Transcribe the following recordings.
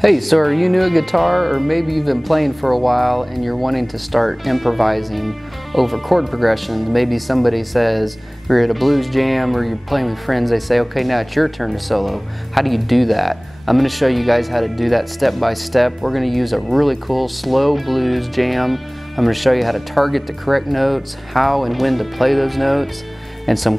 Hey, so are you new at guitar or maybe you've been playing for a while and you're wanting to start improvising over chord progressions? Maybe somebody says you're at a blues jam or you're playing with friends, they say, okay, now it's your turn to solo. How do you do that? I'm going to show you guys how to do that step by step. We're going to use a really cool slow blues jam. I'm going to show you how to target the correct notes, how and when to play those notes, and some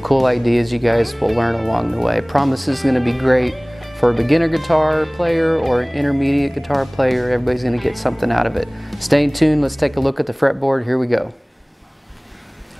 cool ideas you guys will learn along the way. promise this is going to be great for a beginner guitar player or an intermediate guitar player, everybody's going to get something out of it. Stay tuned, let's take a look at the fretboard. Here we go.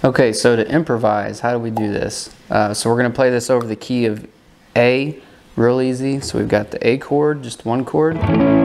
Okay, so to improvise, how do we do this? Uh, so we're going to play this over the key of A, real easy. So we've got the A chord, just one chord. And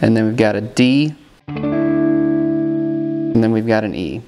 then we've got a D. And then we've got an E.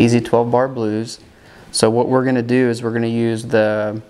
Easy 12 bar blues. So what we're going to do is we're going to use the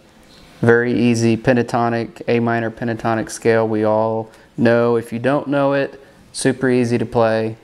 very easy pentatonic, A minor pentatonic scale we all know. If you don't know it, super easy to play.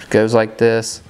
It goes like this.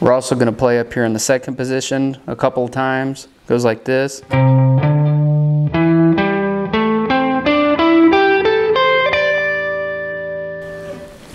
We're also going to play up here in the second position a couple of times. It goes like this.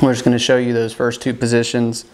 We're just going to show you those first two positions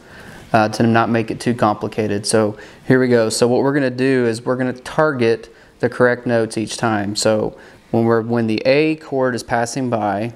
uh, to not make it too complicated. So here we go. So what we're going to do is we're going to target the correct notes each time. So when we're when the A chord is passing by,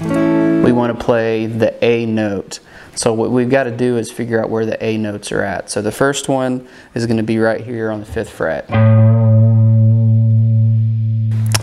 we want to play the A note. So what we've got to do is figure out where the A notes are at. So the first one is going to be right here on the fifth fret.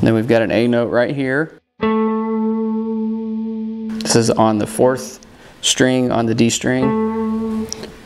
Then we've got an A note right here. This is on the fourth string on the D string.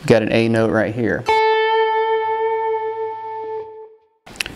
Got an A note right here.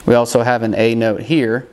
We also have an A note here.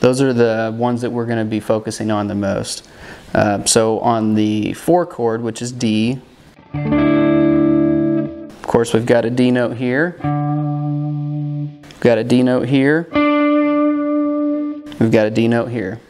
Those are the ones that we're going to be focusing on the most. Uh, so on the 4 chord, which is D, of course we've got a D note here. We've got a D note here. We've got a D note here.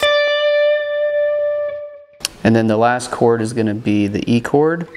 And then the last chord is going to be the E chord.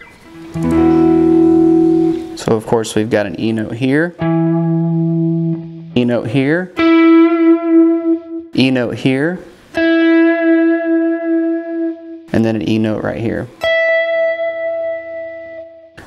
So of course we've got an E note here, E note here, E note here, and then an E note right here.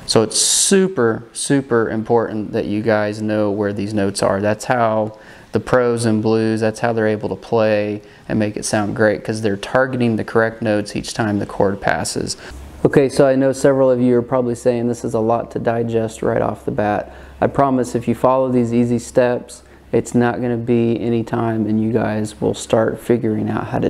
So it's super, super important that you guys know where these notes are. That's how the pros and blues, that's how they're able to play and make it sound great because they're targeting the correct notes each time the chord passes. Okay, so I know several of you are probably saying this is a lot to digest right off the bat. I promise if you follow these easy steps, it's not going to be any time and you guys will start figuring out how to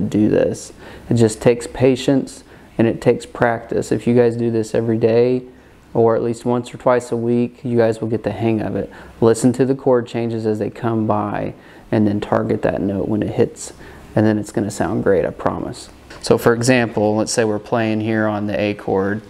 do this. It just takes patience and it takes practice. If you guys do this every day, or at least once or twice a week, you guys will get the hang of it. Listen to the chord changes as they come by and then target that note when it hits and then it's going to sound great, I promise. So for example, let's say we're playing here on the A chord.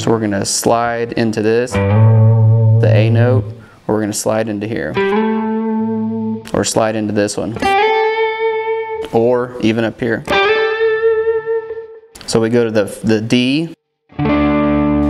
So we're going to slide into this, the A note, or we're going to slide into here. Or slide into this one. Or even up here. So we go to the, the D,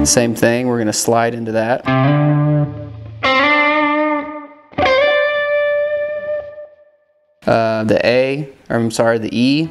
same thing, we're to slide into that. Uh, the A, or I'm sorry, the E,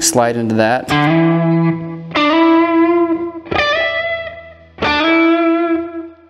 slide into that.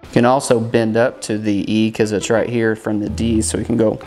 You can also bend up to the E because it's right here from the D, so we can go.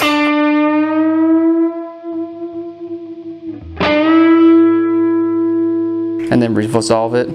And then resolve it.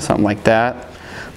Something like that.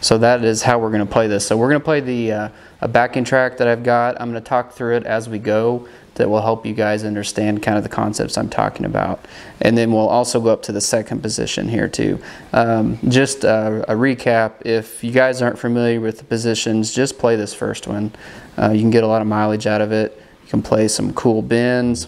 So that is how we're going to play this. So we're going to play the uh, a backing track that I've got. I'm going to talk through it as we go that will help you guys understand kind of the concepts I'm talking about. And then we'll also go up to the second position here too. Um, just uh, a recap, if you guys aren't familiar with the positions, just play this first one. Uh, you can get a lot of mileage out of it. You can play some cool bends.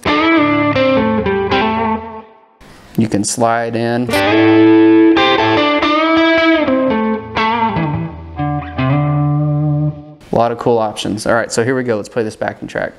You can slide in. A lot of cool options. All right, so here we go. Let's play this backing track.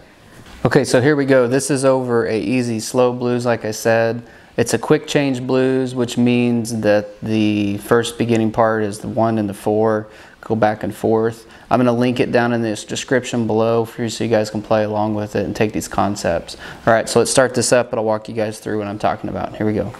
Okay, so here we go. This is over a easy slow blues, like I said. It's a quick change blues, which means that the first beginning part is the one and the four, go back and forth. I'm going to link it down in this description below for you so you guys can play along with it and take these concepts. All right, so let's start this up and I'll walk you guys through what I'm talking about. Here we go.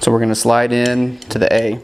So we're going to slide in to the A,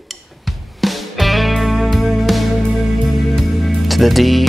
to the D,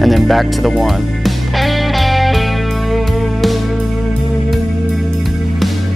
and then back to the one.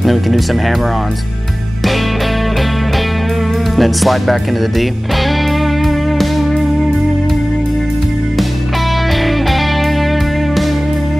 Then we can do some hammer-ons. Then slide back into the D. And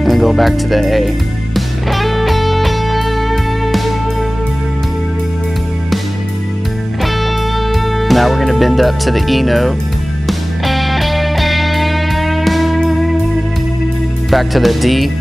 then go back to the A. Now we're going to bend up to the E note. Back to the D.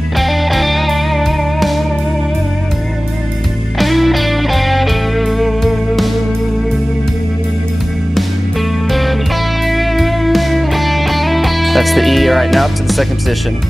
That's the E. All right, now up to the second position.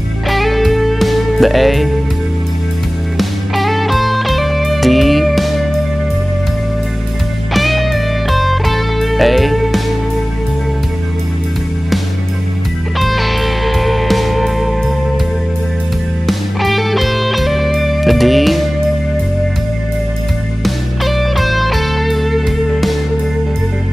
The A, D,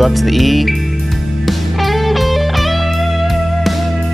go up to the E,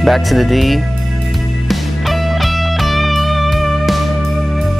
back to the D,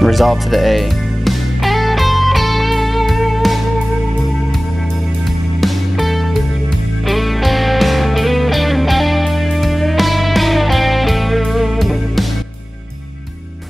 resolve to the A.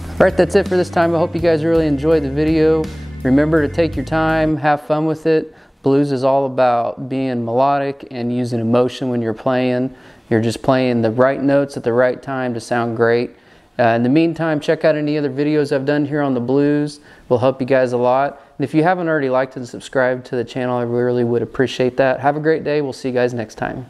All right, that's it for this time. I hope you guys really enjoyed the video. Remember to take your time, have fun with it. Blues is all about being melodic and using emotion when you're playing. You're just playing the right notes at the right time to sound great. Uh, in the meantime, check out any other videos I've done here on the blues. Will help you guys a lot. And if you haven't already liked and subscribed to the channel, I really would appreciate that. Have a great day. We'll see you guys next time.